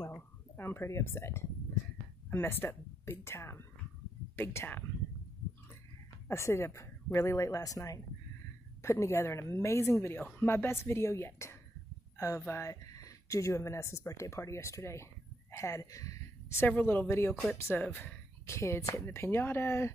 well, I'm pretty upset. I messed up big time. Big time. I stayed up really late last night putting together an amazing video, my best video yet, of uh, Juju and Vanessa's birthday party yesterday. Had several little video clips of kids hitting the pinata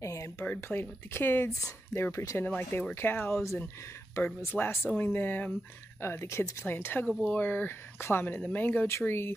and Bird playing with the kids. They were pretending like they were cows and Bird was lassoing them. Uh, the kids playing tug of war, climbing in the mango tree.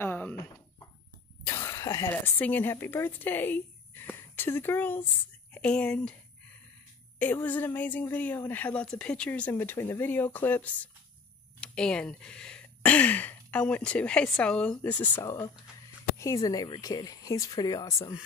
Um, I had a singing happy birthday to the girls and it was an amazing video and I had lots of pictures in between the video clips and I went to hey Saul this is Saul he's a neighbor kid he's pretty awesome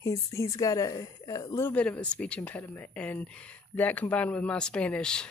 he's he's got a, a little bit of a speech impediment and that combined with my Spanish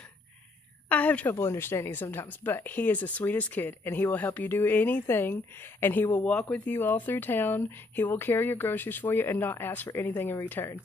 I have trouble understanding sometimes, but he is the sweetest kid and he will help you do anything and he will walk with you all through town. He will carry your groceries for you and not ask for anything in return.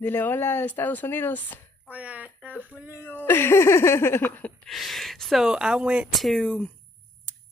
Dile hola, Estados Unidos. Hola, Estados Unidos. so I went to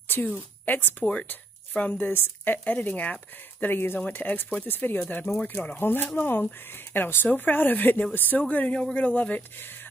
to export from this e editing app that I use. I went to export this video that I've been working on all night long, and I was so proud of it, and it was so good, and y'all were gonna love it.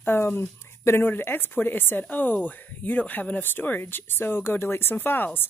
Um, but in order to export it, it said, "Oh, you don't have enough storage, so go delete some files."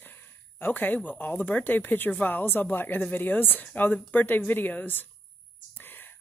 Okay, well, all the birthday picture files, I'll black the videos, all the birthday videos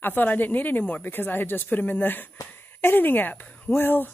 I thought I didn't need anymore because I had just put them in the editing app. Well,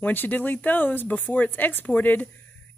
once you delete those before it's exported,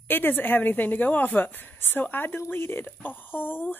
it doesn't have anything to go off of. So I deleted all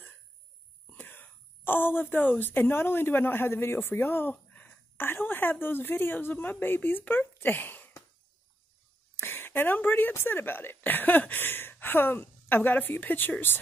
all of those. And not only do I not have the video for y'all, I don't have those videos of my baby's birthday. And I'm pretty upset about it. um, I've got a few pictures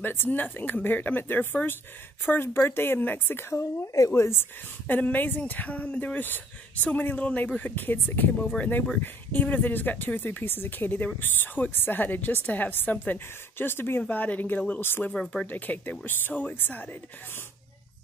but it's nothing compared. I mean, their first first birthday in Mexico. It was an amazing time, there was so many little neighborhood kids that came over, and they were even if they just got two or three pieces of candy, they were so excited just to have something, just to be invited and get a little sliver of birthday cake. They were so excited,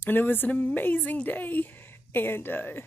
and it was an amazing day. And uh,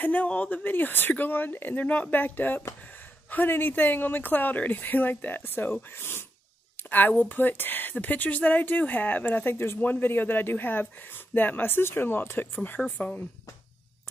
and now all the videos are gone, and they're not backed up on anything on the cloud or anything like that. So I will put the pictures that I do have, and I think there's one video that I do have that my sister-in-law took from her phone,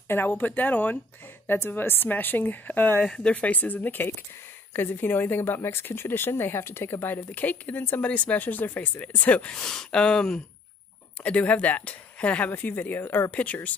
and I will put that on. That's of us smashing uh, their faces in the cake, because if you know anything about Mexican tradition, they have to take a bite of the cake, and then somebody smashes their face in it. So, um, I do have that, and I have a few videos, or pictures,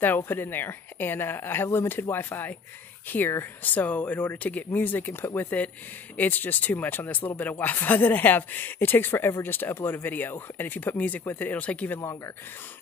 that I will put in there, and uh, I have limited Wi-Fi, here. So in order to get music and put with it, it's just too much on this little bit of Wi-Fi that I have. It takes forever just to upload a video. And if you put music with it, it'll take even longer.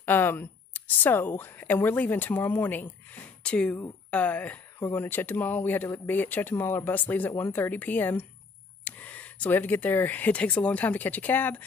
Um, so, and we're leaving tomorrow morning to, uh, we're going to Chetumal. We had to be at Chetumal. Our bus leaves at 1.30 p.m. So we have to get there. It takes a long time to catch a cab.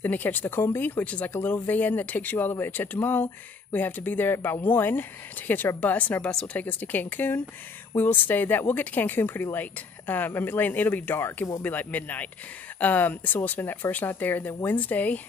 Then to catch the combi, which is like a little van that takes you all the way to Chetumal. We have to be there by 1 to catch our bus, and our bus will take us to Cancun. We will stay that. We'll get to Cancun pretty late. Um, I mean, it'll be dark. It won't be like midnight. Um, so we'll spend that first night there. And then Wednesday,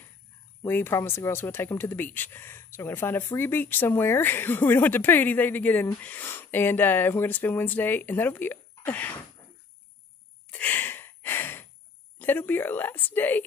we promise the girls we'll take them to the beach. So we're going to find a free beach somewhere. we don't have to pay anything to get in. And uh, we're going to spend Wednesday, and that'll be... that'll be our last day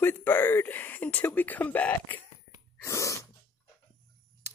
with Bird until we come back.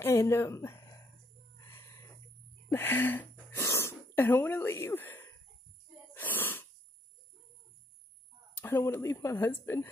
And, um, I don't want to leave. I don't want to leave my husband.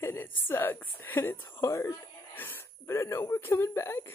And it sucks and it's hard. But I know we're coming back.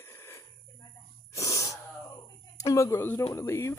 My girls don't want to leave.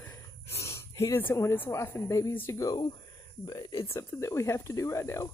He doesn't want his wife and babies to go. But it's something that we have to do right now.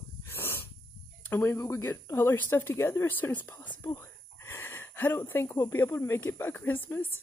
And maybe we'll get all our stuff together as soon as possible. I don't think we'll be able to make it by Christmas.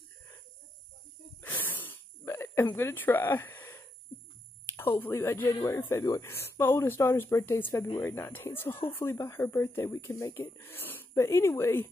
But I'm going to try. Hopefully by January, February. My oldest daughter's birthday is February 19th, so hopefully by her birthday we can make it. But anyway,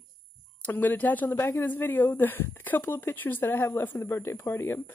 I'm going to attach on the back of this video the, the couple of pictures that I have left from the birthday party. I'm,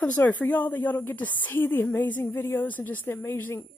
I'm sorry for y'all that y'all don't get to see the amazing videos and just the amazing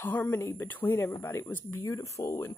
harmony between everybody. It was beautiful and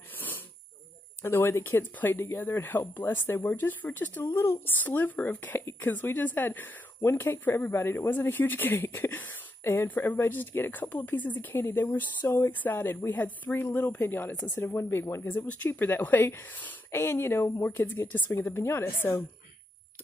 the way the kids played together and how blessed they were just for just a little sliver of cake because we just had one cake for everybody and it wasn't a huge cake and for everybody just to get a couple of pieces of candy. They were so excited. We had three little pinatas instead of one big one because it was cheaper that way. And, you know, more kids get to swing at the pinata. So,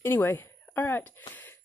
anyway, all right.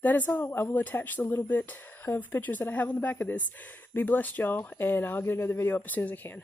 That is all. I will attach the little bit of pictures that I have on the back of this. Be blessed, y'all, and I'll get another video up as soon as I can.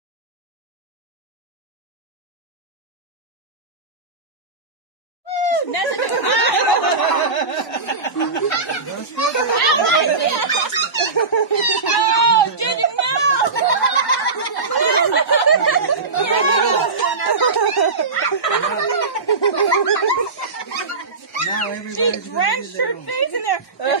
Now everybody's gonna Wrenched use their her face in there.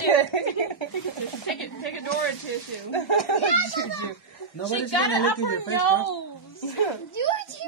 take it, take a Dora tissue. Nobody's she got it up her your face, nose.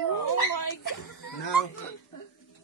Oh my Now,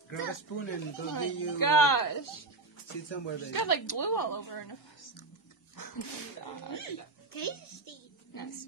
grab a spoon and go get you. gosh. Sit somewhere, baby. Got like blue all over her nose. Tasty. Nice.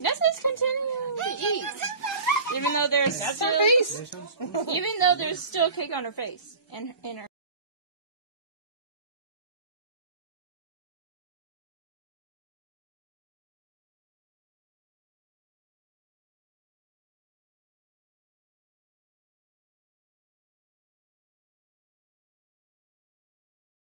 Let's just continue to eat. Even though there's still, There's some even though there's still cake on her face and in her